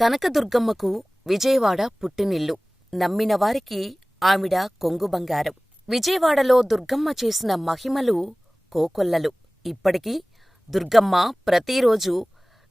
కనకదుర్గమ్మకు విజయవాడ పుట్టినిల్లు. నమ్మినవారికి ఆవిడ కొంగు బంగారం. విజయవాడలో దుర్గమ్మ చేసిన మహిమలు కోకొల్లలు. ఇప్పటికీ దుర్గమ్మ ప్రతిరోజూ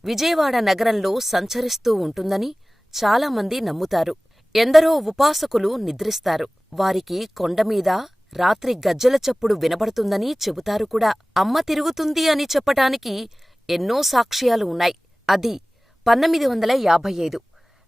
విజయవాడ నగరంలో సంచరిస్తూ ఉంటుందని చాలామంది నమ్ముతారు. ఎందరో ఉపాసకులు నిద్రిస్తారు. వారికి కొండమీద రాత్రి గజ్జల చప్పుడు వినబడుతుందని చెబుతారు కూడా. అమ్మ తిరుగుతుంది అని చెప్పటానికి ఎన్నో సాక్ష్యాలు ఉన్నాయి. అది పంతొమ్మిది వందల యాభై ఐదు.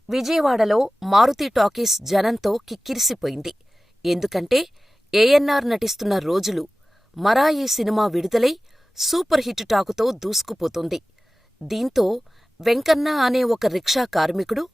విజయవాడలో మారుతి టాకీస్ జనంతో కిక్కిరిసిపోయింది. ఎందుకంటే ఏఎన్నార్ నటిస్తున్న రోజులు మరాయి సినిమా విడుదలై సూపర్ హిట్ టాకుతో దూసుకుపోతుంది. దీంతో వెంకన్న అనే ఒక రిక్షా కార్మికుడు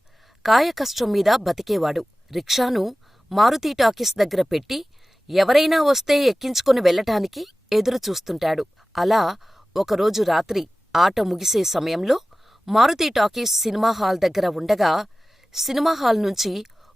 కాయకష్టం మీద బతికేవాడు. రిక్షాను మారుతి టాకీస్ దగ్గర పెట్టి ఎవరైనా వస్తే ఎక్కించుకుని వెళ్ళటానికి ఎదురుచూస్తుంటాడు. అలా ఒకరోజు రాత్రి ఆట ముగిసే సమయంలో మారుతి టాకీస్ సినిమా హాల్ దగ్గర ఉండగా సినిమా హాల్ నుంచి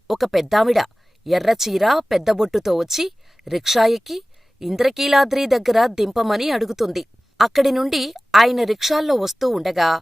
ఒక పెద్దావిడ ఎర్రచీర పెద్దబొట్టుతో వచ్చి రిక్షా ఎక్కి ఇంద్రకీలాద్రి దగ్గర దింపమని అడుగుతుంది. అక్కడి నుండి ఆయన రిక్షాల్లో వస్తూ ఉండగా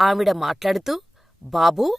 ఆవిడ మాట్లాడుతూ బాబూ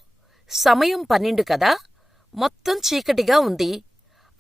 సమయం పన్నెండు కదా మొత్తం చీకటిగా ఉంది.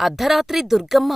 అర్ధరాత్రి దుర్గమ్మ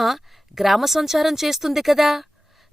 గ్రామ సంచారం చేస్తుంది కదా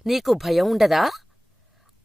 నీకు భయం ఉండదా?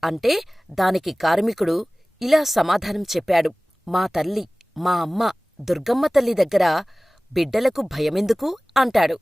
అంటే దానికి కార్మికుడు ఇలా సమాధానం చెప్పాడు. మా తల్లి మా అమ్మ దుర్గమ్మ తల్లి దగ్గర బిడ్డలకు భయమెందుకు? అంటాడు.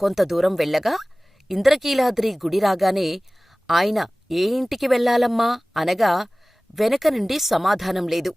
కొంత దూరం వెళ్ళగా ఇంద్రకీలాద్రి గుడి రాగానే ఆయన ఏ ఇంటికి వెళ్ళాలమ్మా? అనగా వెనక నుండి సమాధానం లేదు.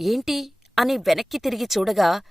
ఏంటి? అని వెనక్కి తిరిగి చూడగా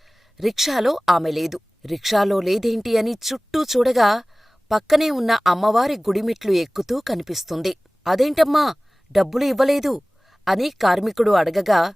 రిక్షాలో ఆమె లేదు. రిక్షాలో లేదేంటి అని చుట్టూ చూడగా పక్కనే ఉన్న అమ్మవారి గుడిమెట్లు ఎక్కుతూ కనిపిస్తుంది. అదేంటమ్మా? డబ్బులు ఇవ్వలేదు. అని కార్మికుడు అడగగా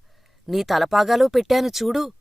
నీ తలపాగాలో పెట్టాను చూడు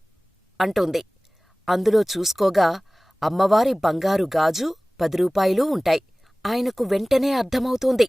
అంటుంది. అందులో చూసుకోగా అమ్మవారి బంగారు గాజు పది రూపాయలు ఉంటాయి. ఆయనకు వెంటనే అర్థమవుతోంది.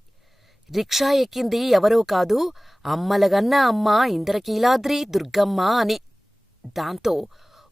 రిక్షా ఎక్కింది ఎవరో కాదు అమ్మలగన్న అమ్మ ఇంద్రకీలాద్రి దుర్గమ్మ అని. దాంతో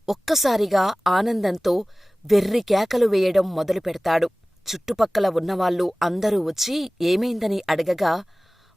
ఒక్కసారిగా ఆనందంతో వెర్రి కేకలు వేయడం మొదలుపెడతాడు. చుట్టుపక్కల ఉన్నవాళ్ళు అందరూ వచ్చి ఏమైందని అడగగా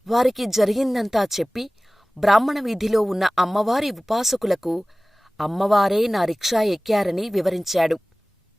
వారికి జరిగిందంతా చెప్పి బ్రాహ్మణ వీధిలో ఉన్న అమ్మవారి ఉపాసకులకు అమ్మవారే నా రిక్షా ఎక్కారని వివరించాడు.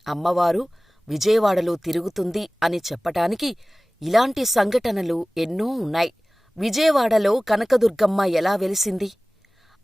అమ్మవారు విజయవాడలో తిరుగుతుంది అని చెప్పటానికి ఇలాంటి సంఘటనలు ఎన్నో ఉన్నాయి. విజయవాడలో కనకదుర్గమ్మ ఎలా వెలిసింది?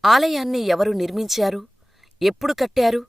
ఆలయాన్ని ఎవరు నిర్మించారు? ఎప్పుడు కట్టారు?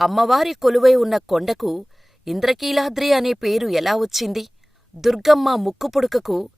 అమ్మవారి కొలువై ఉన్న కొండకు ఇంద్రకీలాద్రి అనే పేరు ఎలా వచ్చింది? దుర్గమ్మ ముక్కుపుడుకకు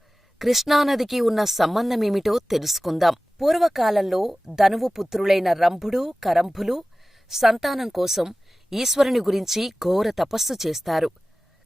కృష్ణానదికి ఉన్న సంబంధమేమిటో తెలుసుకుందాం. పూర్వకాలంలో ధనువు పుత్రులైన రంభుడు కరంభులు సంతానం కోసం ఈశ్వరుని గురించి ఘోర తపస్సు చేస్తారు.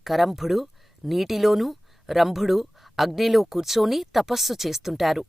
కరంభుడు నీటిలోనూ రంభుడు అగ్నిలో కూర్చొని తపస్సు చేస్తుంటారు.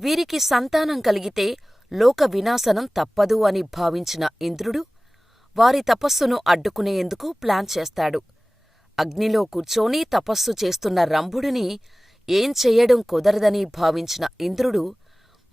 వీరికి సంతానం కలిగితే లోక వినాశనం తప్పదు అని భావించిన ఇంద్రుడు వారి తపస్సును అడ్డుకునేందుకు ప్లాన్ చేస్తాడు. అగ్నిలో కూర్చొని తపస్సు చేస్తున్న రంభుడిని ఏం చెయ్యడం కుదరదని భావించిన ఇంద్రుడు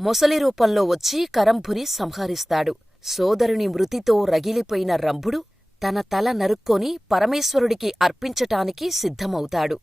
మొసలి రూపంలో వచ్చి కరంభుని సంహరిస్తాడు. సోదరుని మృతితో రగిలిపోయిన రంభుడు తన తల నరుక్కొని పరమేశ్వరుడికి అర్పించటానికి సిద్ధమవుతాడు.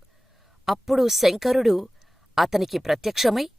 అప్పుడు శంకరుడు అతనికి ప్రత్యక్షమై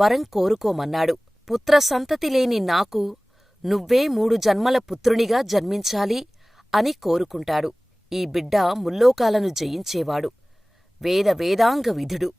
వరం కోరుకోమన్నాడు. పుత్ర సంతతి లేని నాకు నువ్వే మూడు జన్మల పుత్రునిగా జన్మించాలి అని కోరుకుంటాడు. ఈ బిడ్డ ముల్లోకాలను జయించేవాడు. వేద వేదాంగ విధుడు.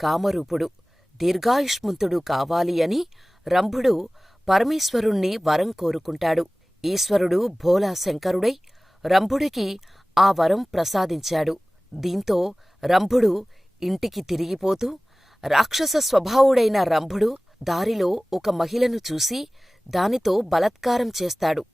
కామరూపుడు దీర్ఘాయుష్మంతుడు కావాలి అని రంభుడు పరమేశ్వరుణ్ణి వరం కోరుకుంటాడు. ఈశ్వరుడు భోలా శంకరుడై రంభుడికి ఆ వరం ప్రసాదించాడు. దీంతో రంభుడు ఇంటికి తిరిగిపోతూ రాక్షస స్వభావుడైన రంభుడు దారిలో ఒక మహిళను చూసి దానితో బలత్కారం చేస్తాడు.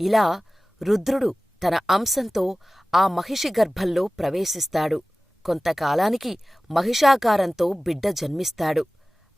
ఇలా రుద్రుడు తన అంశంతో ఆ మహిషి గర్భంలో ప్రవేశిస్తాడు. కొంతకాలానికి మహిషాకారంతో బిడ్డ జన్మిస్తాడు.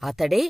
అతడే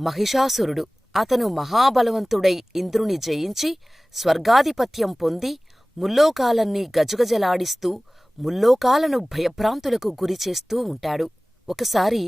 మహిషాసురుడు. అతను మహాబలవంతుడై ఇంద్రుని జయించి స్వర్గాధిపత్యం పొంది ముల్లోకాలన్నీ గజగజలాడిస్తూ ముల్లోకాలను భయభ్రాంతులకు గురిచేస్తూ ఉంటాడు. ఒకసారి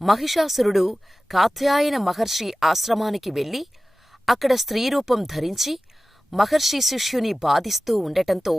మహిషాసురుడు కాత్యాయన మహర్షి ఆశ్రమానికి వెళ్ళి అక్కడ స్త్రీరూపం ధరించి మహర్షి శిష్యుని బాధిస్తూ ఉండటంతో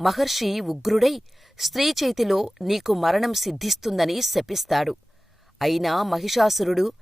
మహర్షి ఉగ్రుడై స్త్రీ చేతిలో నీకు మరణం సిద్ధిస్తుందని శపిస్తాడు. అయినా మహిషాసురుడు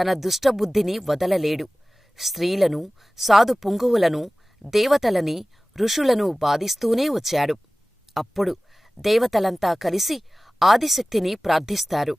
తన దుష్టబుద్ధిని వదలలేడు. స్త్రీలను సాధు పుంగువులను దేవతలని ఋషులను బాధిస్తూనే వచ్చాడు. అప్పుడు దేవతలంతా కలిసి ఆదిశక్తిని ప్రార్థిస్తారు.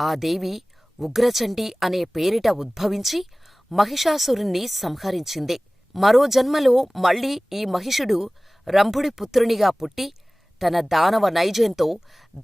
ఆ దేవి ఉగ్రచండి అనే పేరిట ఉద్భవించి మహిషాసురుణ్ణి సంహరించింది. మరో జన్మలో మళ్ళీ ఈ మహిషుడు రంభుడి పుత్రునిగా పుట్టి తన దానవ నైజంతో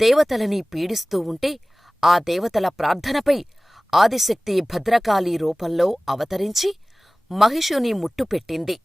దేవతలని పీడిస్తూ ఉంటే ఆ దేవతల ప్రార్థనపై ఆదిశక్తి భద్రకాళి రూపంలో అవతరించి మహిషుని ముట్టుపెట్టింది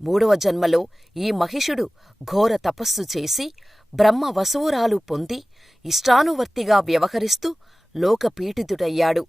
మూడవ జన్మలో ఈ మహిషుడు ఘోర తపస్సు చేసి బ్రహ్మ వసువురాలు పొంది ఇష్టానువర్తిగా వ్యవహరిస్తూ లోకపీఠితుడయ్యాడు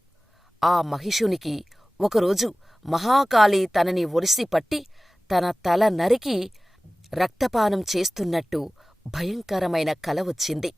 ఆ మహిషునికి ఒకరోజు మహాకాళి తనని ఒరిసిపట్టి తన తల నరికి రక్తపానం చేస్తున్నట్టు భయంకరమైన కల వచ్చింది.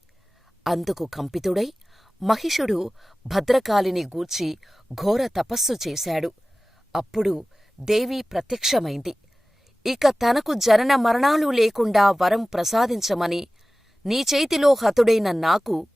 అందుకు కంపితుడై మహిషుడు భద్రకాళిని గూర్చి ఘోర తపస్సు చేశాడు. అప్పుడు దేవి ప్రత్యక్షమైంది. ఇక తనకు జనన మరణాలు లేకుండా వరం ప్రసాదించమని నీ చేతిలో హతుడైన నాకు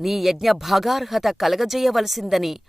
నీ యజ్ఞభాగార్హత కలగజేయవలసిందని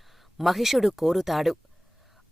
మహిషుడు కోరుతాడు.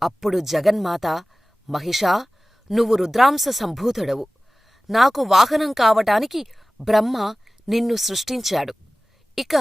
అప్పుడు జగన్మాత మహిషా నువ్వు రుద్రాంశ సంభూతుడవు. నాకు వాహనం కావటానికి బ్రహ్మ నిన్ను సృష్టించాడు. ఇక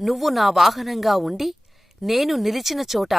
నువ్వు నా వాహనంగా ఉండి నేను నిలిచిన చోట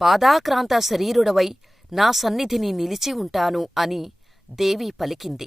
పాదాక్రాంత శరీరుడవై నా సన్నిధిని నిలిచి ఉంటాను అని దేవి పలికింది.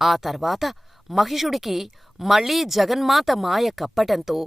ఆ తర్వాత మహిషుడికి మళ్ళీ జగన్మాత మాయ కప్పటంతో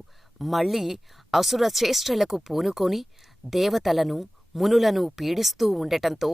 మళ్ళీ అసురచేష్టలకు పూనుకొని దేవతలను మునులను పీడిస్తూ ఉండటంతో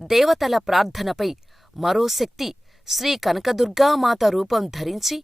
దేవతల ప్రార్థనపై మరో శక్తి శ్రీ కనకదుర్గామాత రూపం ధరించి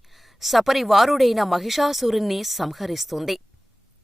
సపరివారుడైన మహిషాసురుణ్ణి సంహరిస్తుంది.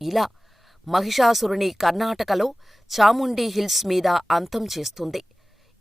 ఇలా మహిషాసురుని కర్ణాటకలో చాముండి హిల్స్ మీద అంతం చేస్తుంది.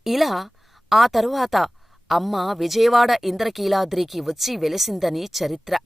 ఇలా ఆ తరువాత అమ్మ విజయవాడ ఇంద్రకీలాద్రికి వచ్చి వెలిసిందని చరిత్ర.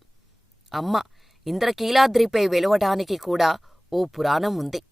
అమ్మ ఇంద్రకీలాద్రిపై వెలవడానికి కూడా ఓ పురాణం ఉంది.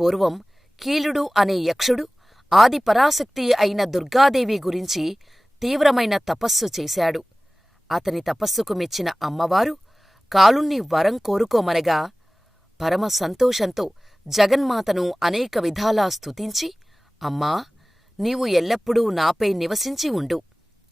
పూర్వం కీలుడు అనే యక్షుడు ఆది పరాశక్తి అయిన దుర్గాదేవి గురించి తీవ్రమైన తపస్సు చేశాడు. అతని తపస్సుకు మెచ్చిన అమ్మవారు కాలుణ్ణి వరం కోరుకోమనగా పరమ సంతోషంతో జగన్మాతను అనేక విధాలా స్తుతించి అమ్మా నీవు ఎల్లప్పుడూ నాపై నివసించి ఉండు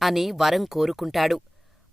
అని వరం కోరుకుంటాడు.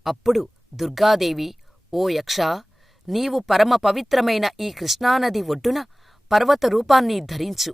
అప్పుడు దుర్గాదేవి ఓ యక్షా నీవు పరమ పవిత్రమైన ఈ కృష్ణానది ఒడ్డున పర్వత రూపాన్ని ధరించు.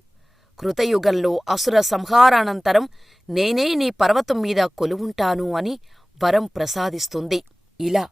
కృతయుగంలో అసుర సంహారానంతరం నేనే నీ పర్వతం మీద కొలువుంటాను అని వరం ప్రసాదిస్తుంది. ఇలా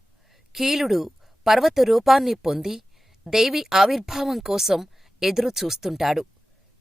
కీలుడు పర్వత రూపాన్ని పొంది దేవి ఆవిర్భావం కోసం ఎదురుచూస్తుంటాడు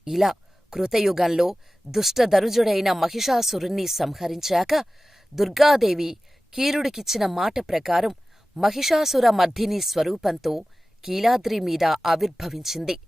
ఇలా కృతయుగంలో దుష్టదనుజుడైన మహిషాసురుణ్ణి సంహరించాక దుర్గాదేవి కీలుడికిచ్చిన మాట ప్రకారం మహిషాసుర మర్ధిని స్వరూపంతో కీలాద్రి మీద ఆవిర్భవించింది.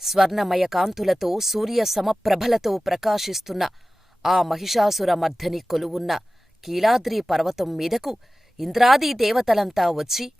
స్వర్ణమయ కాంతులతో సూర్య సమప్రభలతో ప్రకాశిస్తున్న ఆ మహిషాసుర మర్ధని కొలువున్న కీలాద్రి పర్వతం మీదకు ఇంద్రాదీదేవతలంతా వచ్చి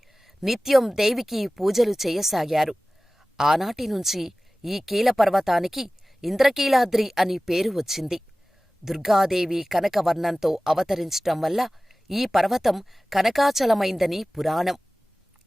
నిత్యం దేవికి పూజలు చేయసాగారు. ఆనాటినుంచి ఈ కీలపర్వతానికి ఇంద్రకీలాద్రి అని పేరు వచ్చింది. దుర్గాదేవి కనకవర్ణంతో అవతరించటం వల్ల ఈ పర్వతం కనకాచలమైందని పురాణం.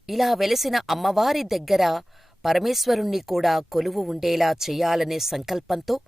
ఇలా వెలసిన అమ్మవారి దగ్గర పరమేశ్వరుణ్ణి కూడా కొలువు ఉండేలా చెయ్యాలనే సంకల్పంతో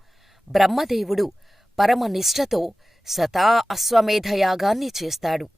బ్రహ్మదేవుడు పరమనిష్టతో సతా అశ్వమేధయాగాన్ని చేస్తాడు.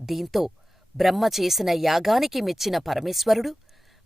దీంతో బ్రహ్మ చేసిన యాగానికి మెచ్చిన పరమేశ్వరుడు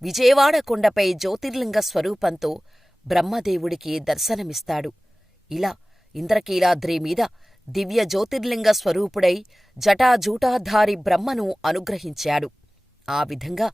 విజయవాడ కొండపై జ్యోతిర్లింగ స్వరూపంతో బ్రహ్మదేవుడికి దర్శనమిస్తాడు. ఇలా ఇంద్రకీలాద్రి మీద దివ్య జ్యోతిర్లింగ స్వరూపుడై జటాజూటాధారి బ్రహ్మను అనుగ్రహించాడు. ఆ విధంగా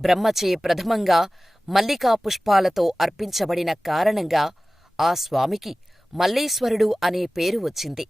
బ్రహ్మచే ప్రథమంగా మల్లికా పుష్పాలతో అర్పించబడిన కారణంగా ఆ స్వామికి మల్లేశ్వరుడు అనే పేరు వచ్చింది.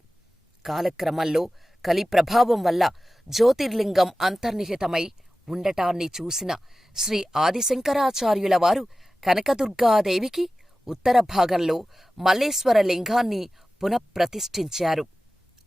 కాలక్రమంలో కలి ప్రభావం వల్ల జ్యోతిర్లింగం అంతర్నిహితమై ఉండటాన్ని చూసిన శ్రీ ఆదిశంకరాచార్యులవారు కనకదుర్గాదేవికి ఉత్తర భాగంలో మల్లేశ్వర లింగాన్ని పునఃప్రతిష్ఠించారు.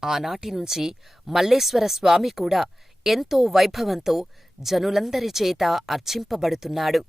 ఆనాటినుంచి మల్లేశ్వర స్వామి కూడా ఎంతో వైభవంతో జనులందరిచేత అర్చింపబడుతున్నాడు.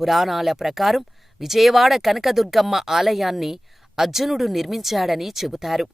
పురాణాల ప్రకారం విజయవాడ కనకదుర్గమ్మ ఆలయాన్ని అర్జునుడు నిర్మించాడని చెబుతారు.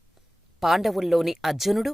పాండవుల్లోని అర్జునుడు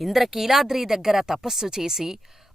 ఇంద్రకీలాద్రి దగ్గర తపస్సు చేసి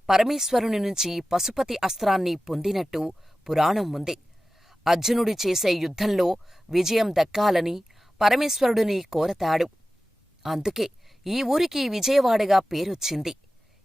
పరమేశ్వరుని నుంచి పశుపతి అస్త్రాన్ని పొందినట్టు పురాణం ఉంది. అర్జునుడు చేసే యుద్ధంలో విజయం దక్కాలని పరమేశ్వరుడిని కోరతాడు. అందుకే ఈ ఊరికి విజయవాడగా పేరొచ్చింది.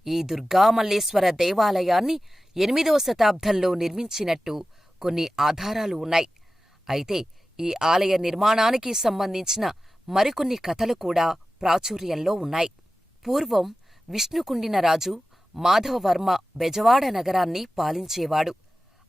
ఈ దుర్గామల్లేశ్వర దేవాలయాన్ని ఎనిమిదవ శతాబ్దంలో నిర్మించినట్టు కొన్ని ఆధారాలు ఉన్నాయి. అయితే ఈ ఆలయ నిర్మాణానికి సంబంధించిన మరికొన్ని కథలు కూడా ప్రాచుర్యంలో ఉన్నాయి. పూర్వం విష్ణుకుండిన రాజు మాధవవర్మ బెజవాడ నగరాన్ని పాలించేవాడు.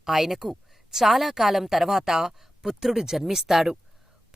ఆయనకు చాలా కాలం తర్వాత పుత్రుడు జన్మిస్తాడు.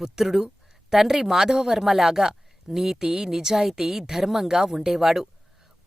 పుత్రుడు తండ్రి మాధవవర్మలాగా నీతి నిజాయితీ ధర్మంగా ఉండేవాడు.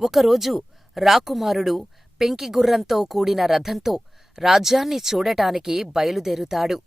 ఒకరోజు రాకుమారుడు పెంకిగుర్రంతో కూడిన రథంతో రాజ్యాన్ని చూడటానికి బయలుదేరుతాడు.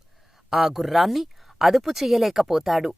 ఆ గుర్రాన్ని అదుపు చెయ్యలేకపోతాడు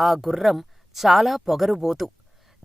ఆ గుర్రం చాలా పొగరుబోతు.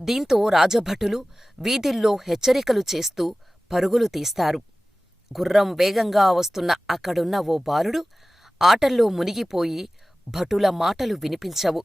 దీంతో రాజభటులు వీధిల్లో హెచ్చరికలు చేస్తూ పరుగులు తీస్తారు. గుర్రం వేగంగా వస్తున్న అక్కడున్న ఓ బాలుడు ఆటల్లో మునిగిపోయి భటుల మాటలు వినిపించవు.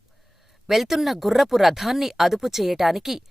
వెళ్తున్న గుర్రపు రథాన్ని అదుపు చేయటానికి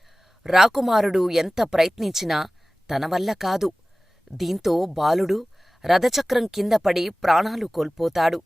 రాకుమారుడు ఎంత ప్రయత్నించినా తనవల్ల కాదు. దీంతో బాలుడు రథచక్రం కిందపడి ప్రాణాలు కోల్పోతాడు.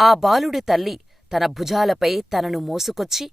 ఆ బాలుడి తల్లి తన భుజాలపై తనను మోసుకొచ్చి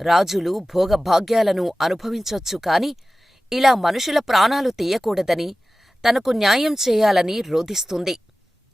రాజులు భోగభాగ్యాలను అనుభవించొచ్చు కాని ఇలా మనుషుల ప్రాణాలు తీయకూడదని తనకు న్యాయం చేయాలని రోధిస్తుంది.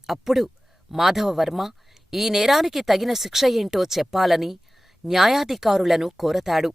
అప్పుడు మాధవవర్మ ఈ నేరానికి తగిన శిక్ష ఏంటో చెప్పాలని న్యాయాధికారులను కోరతాడు.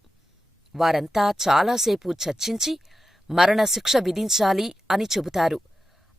వారంతా చాలాసేపు చర్చించి మరణశిక్ష విధించాలి అని చెబుతారు.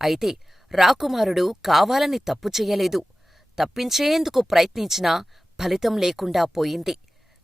అయితే రాకుమారుడు కావాలని తప్పు చేయలేదు. తప్పించేందుకు ప్రయత్నించినా ఫలితం లేకుండా పోయింది.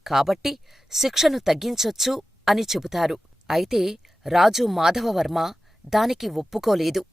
కాబట్టి శిక్షను తగ్గించొచ్చు అని చెబుతారు. అయితే రాజు మాధవవర్మ దానికి ఒప్పుకోలేదు.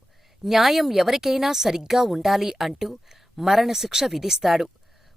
న్యాయం ఎవరికైనా సరిగ్గా ఉండాలి అంటూ మరణశిక్ష విధిస్తాడు.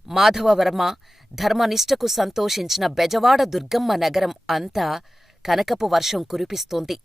మాధవవర్మ ధర్మనిష్టకు సంతోషించిన బెజవాడ దుర్గమ్మ నగరం అంతా కనకపు వర్షం కురిపిస్తోంది.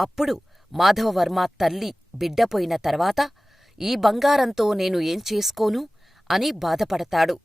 అప్పుడు మాధవవర్మ తల్లి బిడ్డపోయిన తర్వాత ఈ బంగారంతో నేను ఏం చేసుకోను? అని బాధపడతాడు.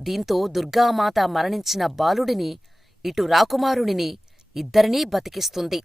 దీంతో దుర్గామాత మరణించిన బాలుడిని ఇటు రాకుమారుడిని ఇద్దరినీ బతికిస్తుంది.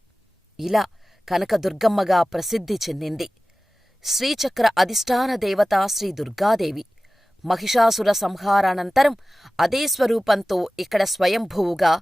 ఇలా కనకదుర్గమ్మగా ప్రసిద్ధి చెందింది. శ్రీచక్ర అధిష్టాన దేవత శ్రీ దుర్గాదేవి. మహిషాసుర సంహారానంతరం అదే స్వరూపంతో ఇక్కడ స్వయంభువుగా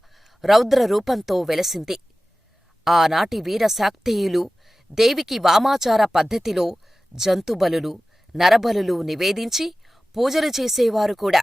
రౌద్రరూపంతో వెలసింది. ఆనాటి వీరశాక్తేయులు దేవికి వామాచార పద్ధతిలో జంతుబలులు నరబలులు నివేదించి పూజలు చేసేవారు కూడా.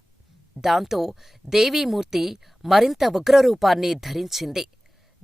దాంతో దేవీమూర్తి మరింత ఉగ్రరూపాన్ని ధరించింది.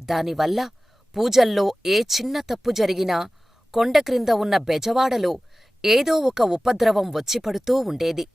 దానివల్ల పూజల్లో ఏ చిన్న తప్పు జరిగినా కొండక్రింద ఉన్న బెజవాడలో ఏదో ఒక ఉపద్రవం వచ్చిపడుతూ ఉండేది.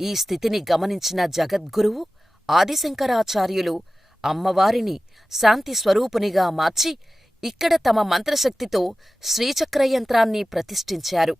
ఈ స్థితిని గమనించిన జగద్గురువు ఆదిశంకరాచార్యులు అమ్మవారిని శాంతి స్వరూపునిగా మార్చి ఇక్కడ తమ మంత్రశక్తితో శ్రీచక్రయంత్రాన్ని ప్రతిష్ఠించారు.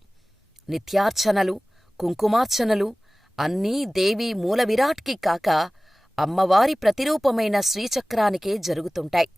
నిత్యార్చనలు కుంకుమార్చనలు అన్నీ దేవీ మూలవిరాట్కి కాక అమ్మవారి ప్రతిరూపమైన శ్రీచక్రానికే జరుగుతుంటాయి.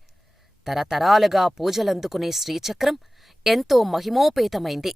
తరతరాలుగా పూజలందుకునే శ్రీచక్రం ఎంతో మహిమోపేతమైంది.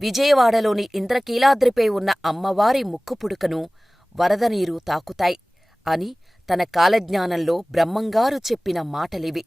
విజయవాడలోని ఇంద్రకీలాద్రిపై ఉన్న అమ్మవారి ముక్కుపుడుకను వరదనీరు తాకుతాయి అని తన కాలజ్ఞానంలో బ్రహ్మంగారు చెప్పిన మాటలివి.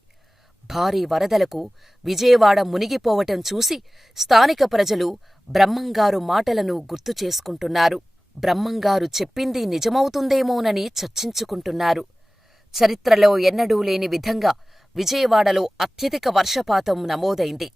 భారీ వరదలకు విజయవాడ మునిగిపోవటం చూసి స్థానిక ప్రజలు బ్రహ్మంగారు మాటలను గుర్తు చేసుకుంటున్నారు. బ్రహ్మంగారు చెప్పింది నిజమవుతుందేమోనని చర్చించుకుంటున్నారు. చరిత్రలో ఎన్నడూ లేని విధంగా విజయవాడలో అత్యధిక వర్షపాతం నమోదైంది.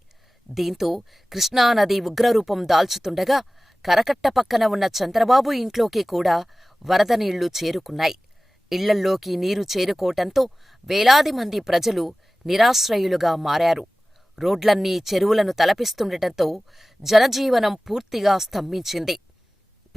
దీంతో కృష్ణానది ఉగ్రరూపం దాల్చుతుండగా కరకట్ట పక్కన ఉన్న చంద్రబాబు ఇంట్లోకి కూడా వరద నీళ్ళు చేరుకున్నాయి. ఇళ్ళల్లోకి నీరు చేరుకోవటంతో వేలాది మంది ప్రజలు నిరాశ్రయులుగా మారారు. రోడ్లన్నీ చెరువులను తలపిస్తుండటంతో జనజీవనం పూర్తిగా స్తంభించింది.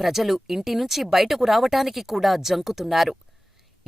ప్రజలు ఇంటినుంచి బయటకు రావటానికి కూడా జంకుతున్నారు.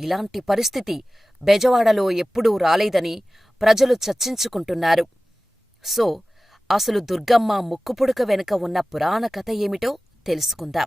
ఇలాంటి పరిస్థితి బెజవాడలో ఎప్పుడూ రాలేదని ప్రజలు చర్చించుకుంటున్నారు. సో అసలు దుర్గమ్మ ముక్కుపుడక వెనుక ఉన్న పురాణ కథ ఏమిటో తెలుసుకుందాం.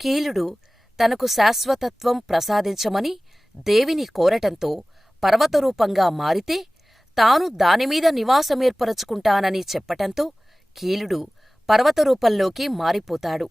కీలుడు తనకు శాశ్వతత్వం ప్రసాదించమని దేవిని కోరటంతో పర్వతరూపంగా మారితే తాను దానిమీద నివాసమేర్పరచుకుంటానని చెప్పటంతో కీలుడు పర్వతరూపంలోకి మారిపోతాడు.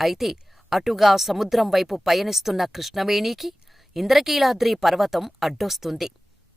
అయితే అటుగా సముద్రం వైపు పయనిస్తున్న కృష్ణవేణికి ఇంద్రకీలాద్రి పర్వతం అడ్డొస్తుంది.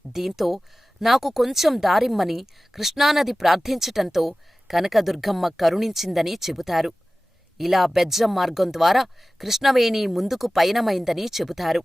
దీంతో నాకు కొంచెం దారిమ్మని కృష్ణానది ప్రార్థించటంతో కనకదుర్గమ్మ కరుణించిందని చెబుతారు. ఇలా బెజ్జం మార్గం ద్వారా కృష్ణవేణి ముందుకు పయనమైందని చెబుతారు.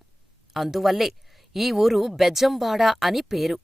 అందువల్లే ఈ ఊరు బెజ్జంవాడ అని పేరు.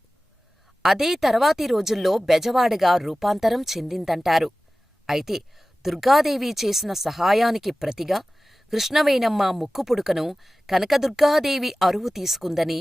అదే తర్వాతి రోజుల్లో బెజవాడగా రూపాంతరం చెందిందంటారు. అయితే దుర్గాదేవి చేసిన సహాయానికి ప్రతిగా కృష్ణవేణమ్మ ముక్కుపుడకను కనకదుర్గాదేవి అరువు తీసుకుందని,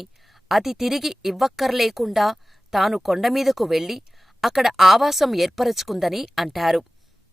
అది తిరిగి ఇవ్వక్కర్లేకుండా తాను కొండమీదకు వెళ్ళి అక్కడ ఆవాసం ఏర్పరచుకుందని అంటారు.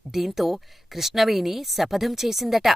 దీంతో కృష్ణవేణి శపథం చేసిందట.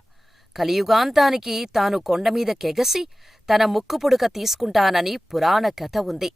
కలియుగాంతానికి తాను కొండమీద కెగసి తన ముక్కుపుడక తీసుకుంటానని పురాణ కథ ఉంది.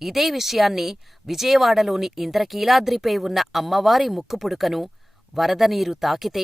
ఇదే విషయాన్ని విజయవాడలోని ఇంద్రకీలాద్రిపై ఉన్న అమ్మవారి ముక్కుపుడకను వరదనీరు తాకితే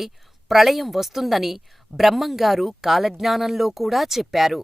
ప్రళయం వస్తుందని బ్రహ్మంగారు కాలజ్ఞానంలో కూడా చెప్పారు.